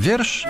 Wiersz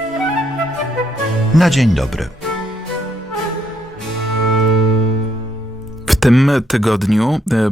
na dzień dobry. W tym tygodniu e,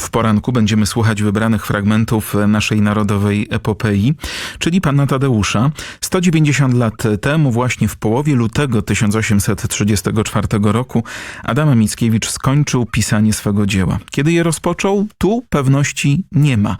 w poranku będziemy słuchać wybranych fragmentów naszej narodowej epopei, czyli pana Tadeusza. 190 lat temu, właśnie w połowie lutego 1834 roku, Adam Mickiewicz skończył pisanie swego dzieła. Kiedy je rozpoczął, tu pewności nie ma.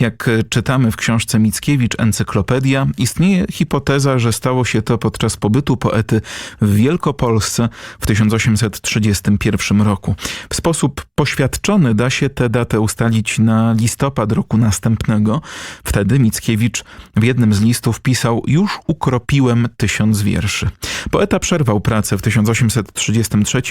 Jak czytamy w książce Mickiewicz Encyklopedia, istnieje hipoteza, że stało się to podczas pobytu poety w Wielkopolsce w 1831 roku. W sposób poświadczony da się tę datę ustalić na listopad roku następnego. Wtedy Mickiewicz w jednym z listów pisał Już ukropiłem tysiąc wierszy. Poeta przerwał pracę w 1833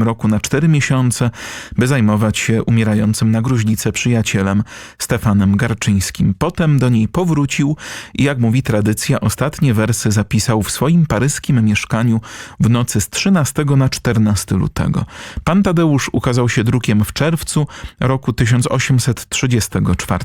roku na cztery miesiące, by zajmować się umierającym na gruźlicę przyjacielem Stefanem Garczyńskim. Potem do niej powrócił i jak mówi tradycja, ostatnie wersy zapisał w swoim paryskim mieszkaniu w nocy z 13 na 14 lutego. Pan Tadeusz ukazał się drukiem w czerwcu roku 1834.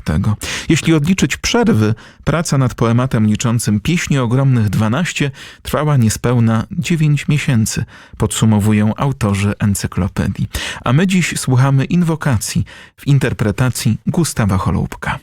Jeśli odliczyć przerwy, praca nad poematem liczącym pieśni ogromnych 12 trwała niespełna 9 miesięcy, podsumowują autorzy encyklopedii. A my dziś słuchamy inwokacji w interpretacji Gustawa Choloupka.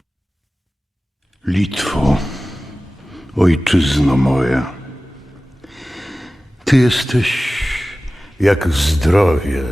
Litwo, ojczyzno moja, Ty jesteś jak zdrowie.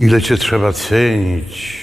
Ile Cię trzeba cenić,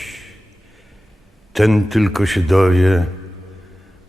ten tylko się dowie,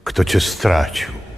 kto Cię stracił.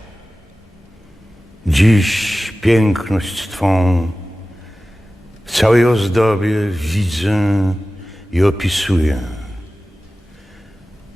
Dziś piękność Twą w całej ozdobie widzę i opisuję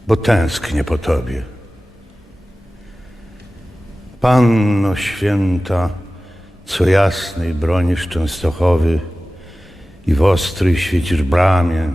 bo tęsknię po Tobie. Panno święta, co jasnej bronisz Częstochowy i w ostrej świecisz bramie,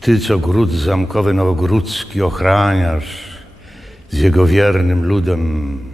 Ty, co gród zamkowy nowogródzki ochraniasz z jego wiernym ludem,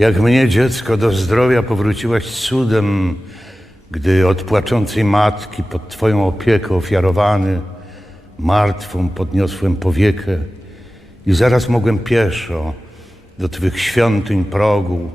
jak mnie, dziecko, do zdrowia powróciłaś cudem, gdy od płaczącej matki pod Twoją opiekę ofiarowany martwą podniosłem powiekę i zaraz mogłem pieszo do Twych świątyń progu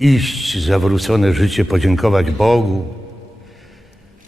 iść zawrócone życie podziękować Bogu.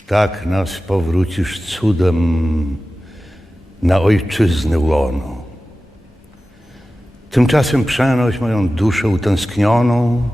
Tak nas powrócisz cudem na ojczyznę łono. Tymczasem przenoś moją duszę utęsknioną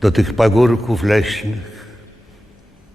do tych pagórków leśnych,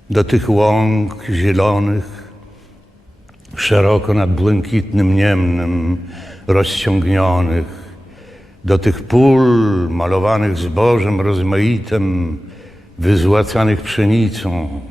do tych łąk zielonych, szeroko nad błękitnym niemnem rozciągnionych, do tych pól malowanych zbożem rozmaitym, wyzłacanych pszenicą,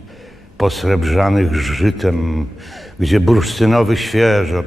posrebrzanych żytem, gdzie bursztynowy świeżop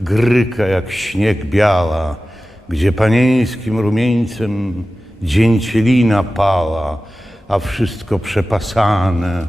gryka jak śnieg biała, gdzie panieńskim rumieńcem dzięcielina pała, a wszystko przepasane,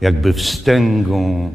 jakby wstęgą,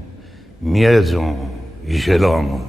miedzą zieloną.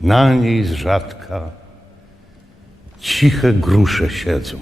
Na niej z rzadka ciche grusze siedzą.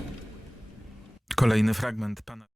Kolejny fragment pana.